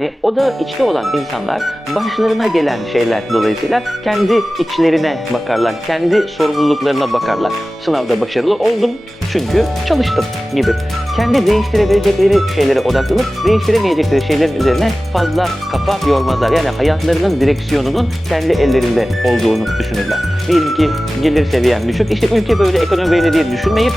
E, o da içte olan insanlar başlarına gelen şeyler dolayısıyla kendi içlerine bakarlar, kendi sorumluluklarına bakarlar. Sınavda başarılı oldum çünkü çalıştım gibi. Kendi değiştirebilecekleri şeylere odaklanıp değiştiremeyecekleri şeylerin üzerine fazla kafa yormazlar. Yani hayatlarının direksiyonunun kendi ellerinde olduğunu düşünürler. Diyelim ki gelir seviyem düşük. İşte ülke böyle ekonomi böyle diye düşünmeyip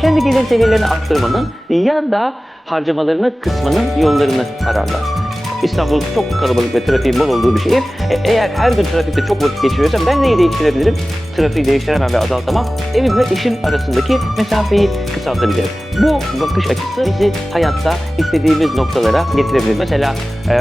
kendi gelir seviyelerini arttırmanın ya da harcamalarını kısmanın yollarını ararlar. İstanbul çok kalabalık ve trafiğin bol olduğu bir şehir. E, eğer her gün trafikte çok vakit geçiriyorsam ben neyi değiştirebilirim? Trafiği değiştiremem ve azaltamam. Evim ve işim arasındaki mesafeyi kısaltabilirim. Bu bakış açısı bizi hayatta istediğimiz noktalara getirebilir. Mesela e,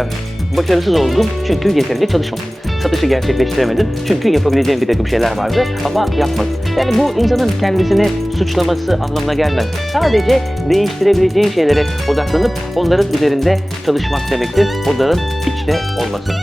başarısız oldum çünkü yeterince çalışmadım. Satışı gerçekleştiremedim çünkü yapabileceğim bir takım şeyler vardı ama yapmadım. Yani bu insanın kendisini suçlaması anlamına gelmez. Sadece değiştirebileceği şeylere odaklanıp onların üzerinde çalışmak demektir. Odağın içte olması.